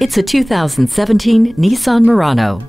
It's a 2017 Nissan Murano.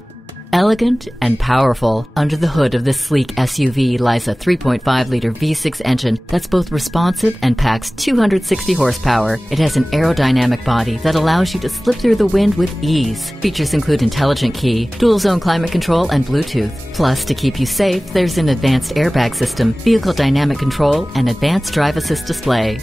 Elegant and powerful, under the hood of this sleek SUV lies a 3.5 liter V6 engine that's both responsive and packs 260 horsepower. It has an aerodynamic body that allows you to slip through the wind with ease. Features include intelligent key, dual zone climate control, and Bluetooth. Plus, to keep you safe, there's an advanced airbag system, vehicle dynamic control, and advanced drive assist display.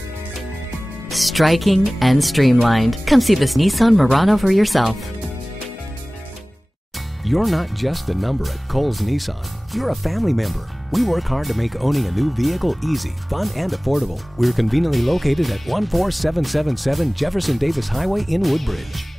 Striking and streamlined. Come see this Nissan Murano for yourself. You're not just a number at Cowles Nissan. You're a family member. We work hard to make owning a new vehicle easy, fun, and affordable. We're conveniently located at 14777 Jefferson Davis Highway in Woodbridge.